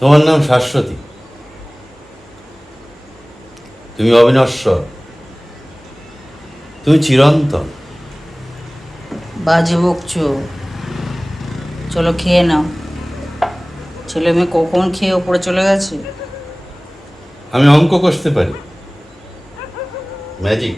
তোমার নাম শাশ্বতী। তুমি অবিনশ্বর। তুমি চিরন্তন। বাজে বকছো চলো খেয়ে নাও। ছেলে মেয়ে কখন খেয়ে ওপরে চলে গেছে? আমি অঙ্ক কষতে পারি। ম্যাজিক।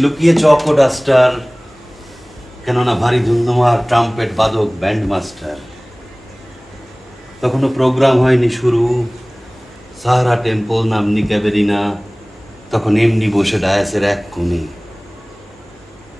লুকিয়ে চক ডাস্টার কেননা ভারী ধুন্ধুমার ট্রাম্পেট বাদক ব্যান্ড মাস্টার তখনও প্রোগ্রাম হয়নি শুরু। সাহারা টেম্পল নামনি ক্যাবেরিনা তখন এমনি বসে ডায়াসের এক কোণে।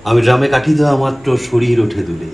আমি ড্রামে কাঠি দেওয়া মাত্র শরীর ওঠে দুলে।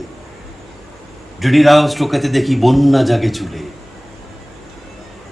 জুডি রাও স্ট্রোকেতে দেখি বন্যা জাগে চুলে।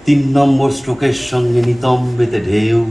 তিন নম্বর স্ট্রোকের সঙ্গে নিতম্বেতে ঢেউ।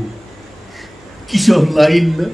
কিসব লাইন না?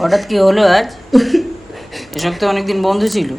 হঠাৎ কি হলো আজ? এসব তো অনেকদিন বন্ধ ছিল।